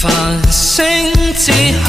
繁星之下，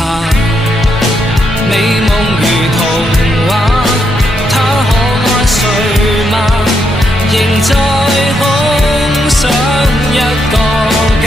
美梦如童话，他可爱睡吗？仍在空想一个家，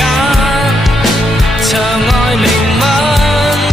墙外明吻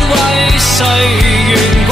为谁悬挂？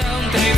ago.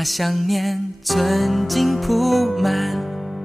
把想念存进铺满。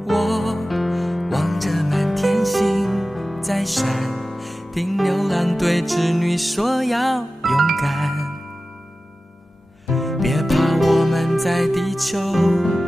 我望着满天星在闪，听牛郎对织女说要勇敢。别怕，我们在地球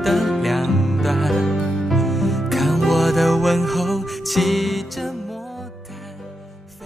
的两端，看我的问候骑着魔毯飞。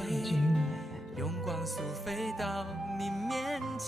用光速飞到你面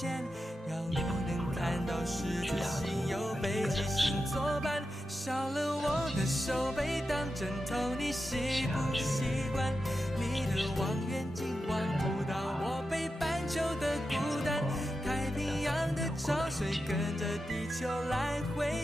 前，要你能看到十字星有北极星作伴。少了我的手背当枕头，你习不习惯？你的望远镜望不到我北半球的孤单。太平洋的潮水跟着地球来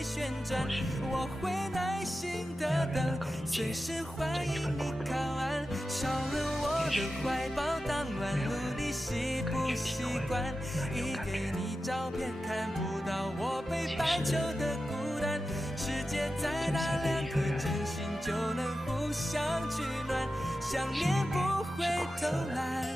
旋转，我会耐心的等，随时欢迎你靠岸。少了我的怀抱当暖炉，你习不习惯？一给你照片看不到我北半球的孤单。世界再大，两颗真心就能互相取暖，想念不会偷懒，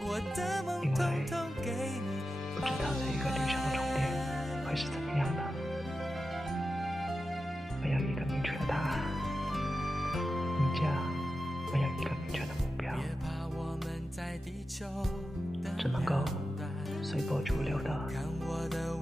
我的梦因为统统给你不知道这一个旅程的终点会是怎么样的，家没有一个明确的目标，只能够随波逐流的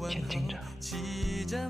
前进着，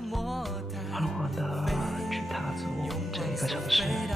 缓，缓的去踏足这一个城市，飞到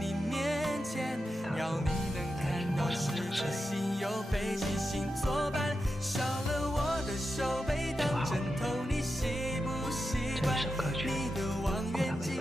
你面前，要你能看到十字星有北极星作伴。少了我的手背当枕头，你习不习惯这一？首歌曲你的望远镜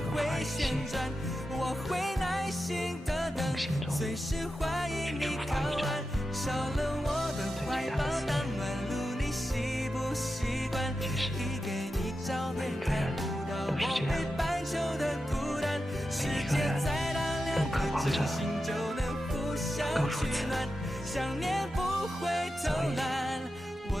来回旋转，我会耐心的等，随时欢迎你靠岸。少了我的怀抱当暖炉，你习不习惯？一给你照片看不到我北半球的孤单。世界再大，两颗真心就能互相取暖，想念不会偷懒，我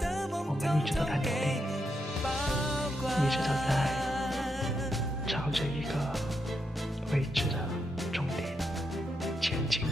的梦统统给你保管。一直都在朝着一个未知的终点前进。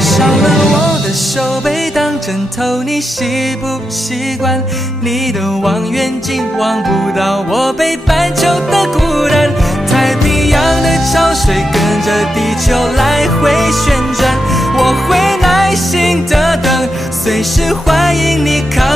少了我的手背当枕头，你习不习惯？你的望远镜望不到我北半球的孤单。太平洋的潮水跟着地球来回旋转，我会耐心的等，随时欢迎你靠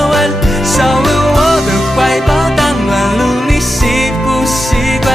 到了我的怀抱，当暖炉你习不习惯？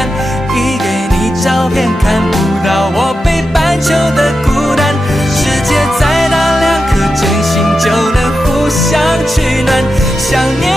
递给你照片，看不到我北半球的孤单。世界再大，两颗真心就能互相取暖。想念。